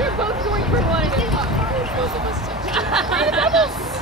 You're both going for one both of us.